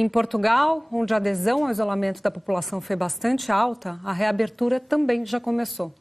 em Portugal, onde a adesão ao isolamento da população foi bastante alta, a reabertura também já começou.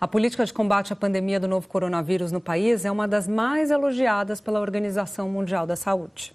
A política de combate à pandemia do novo coronavírus no país é uma das mais elogiadas pela Organização Mundial da Saúde.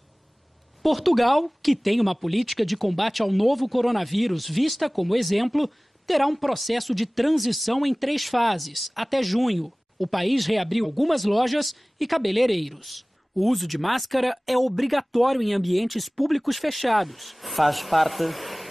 Portugal, que tem uma política de combate ao novo coronavírus vista como exemplo, terá um processo de transição em três fases, até junho. O país reabriu algumas lojas e cabeleireiros. O uso de máscara é obrigatório em ambientes públicos fechados. Faz parte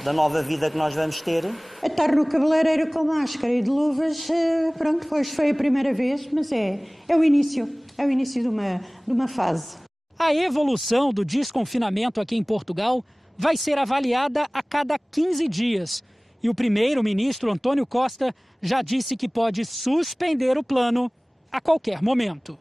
da nova vida que nós vamos ter. Estar no cabeleireiro com máscara e de luvas, eh, pronto, hoje foi a primeira vez, mas é, é o início, é o início de uma, de uma fase. A evolução do desconfinamento aqui em Portugal vai ser avaliada a cada 15 dias. E o primeiro-ministro Antônio Costa já disse que pode suspender o plano a qualquer momento.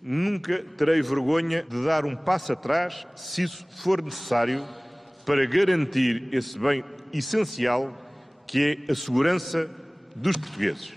Nunca terei vergonha de dar um passo atrás, se isso for necessário, para garantir esse bem essencial que é a segurança dos portugueses.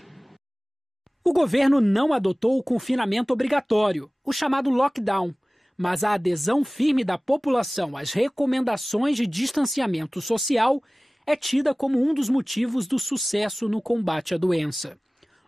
O governo não adotou o confinamento obrigatório, o chamado lockdown, mas a adesão firme da população às recomendações de distanciamento social é tida como um dos motivos do sucesso no combate à doença.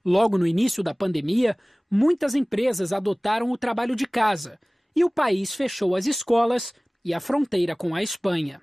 Logo no início da pandemia, muitas empresas adotaram o trabalho de casa e o país fechou as escolas e a fronteira com a Espanha.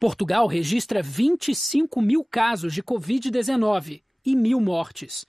Portugal registra 25 mil casos de Covid-19 e mil mortes.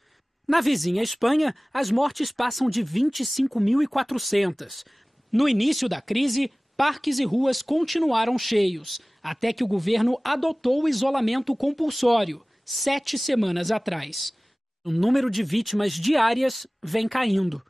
Na vizinha Espanha, as mortes passam de 25.400. No início da crise, parques e ruas continuaram cheios, até que o governo adotou o isolamento compulsório, sete semanas atrás o número de vítimas diárias vem caindo.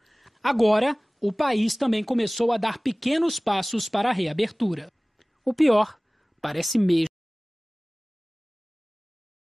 Agora, o país também começou a dar pequenos passos para a reabertura. O pior parece mesmo